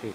可以。